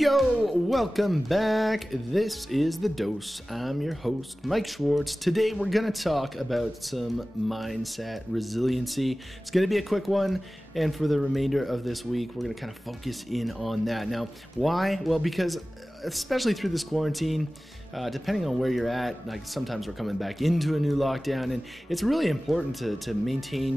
Yo, welcome back. This is The Dose. I'm your host, Mike Schwartz. Today we're going to talk about some mindset resiliency. It's going to be a quick one, and for the remainder of this week, we're going to kind of focus in on that. Now, why? Well, because especially through this quarantine, uh, depending on where you're at, like sometimes we're coming back into a new lockdown, and it's really important to, to maintain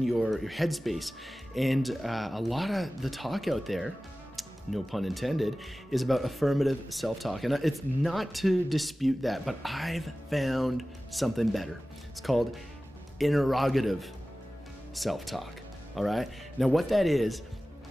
your, your headspace. And uh, a lot of the talk out there, no pun intended, is about affirmative self talk. And it's not to dispute that, but I've found something better. It's called interrogative self talk. All right. Now, what that is,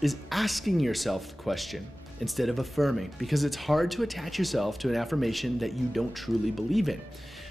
is asking yourself the question instead of affirming, because it's hard to attach yourself to an affirmation that you don't truly believe in.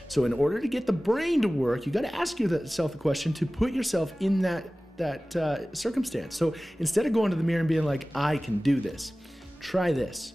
So, in order to get the brain to work, you got to ask yourself the question to put yourself in that that uh, circumstance. So instead of going to the mirror and being like, I can do this, try this.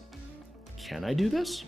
Can I do this?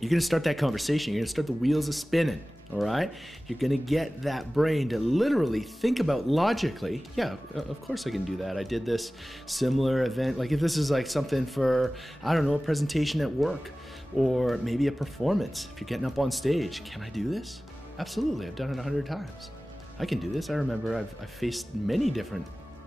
You're gonna start that conversation. You're gonna start the wheels of spinning. All right? You're gonna get that brain to literally think about logically, yeah, of course I can do that. I did this similar event. Like if this is like something for, I don't know, a presentation at work or maybe a performance. If you're getting up on stage, can I do this? Absolutely. I've done it a hundred times. I can do this. I remember I've, I've faced many different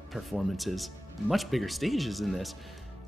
performances, much bigger stages than this.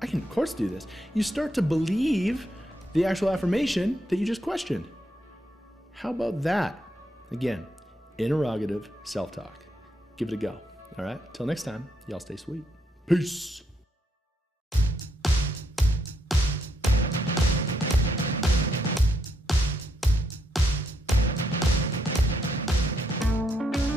I can, of course, do this. You start to believe the actual affirmation that you just questioned. How about that? Again, interrogative self talk. Give it a go. All right. Till next time, y'all stay sweet. Peace.